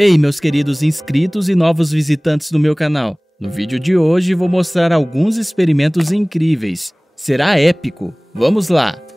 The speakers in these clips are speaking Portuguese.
Ei, meus queridos inscritos e novos visitantes do meu canal. No vídeo de hoje vou mostrar alguns experimentos incríveis. Será épico. Vamos lá!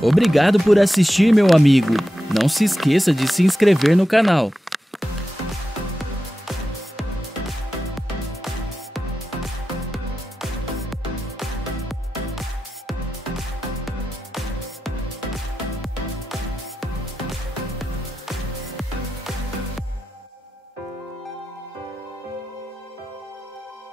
Obrigado por assistir, meu amigo. Não se esqueça de se inscrever no canal.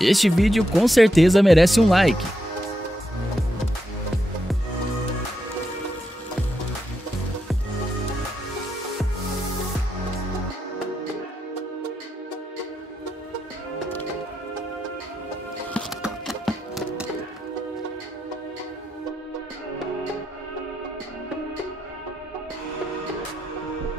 Este vídeo com certeza merece um like.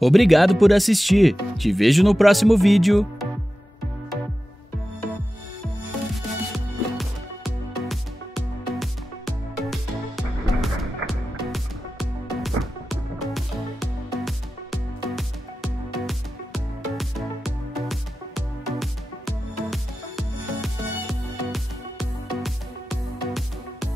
Obrigado por assistir. Te vejo no próximo vídeo.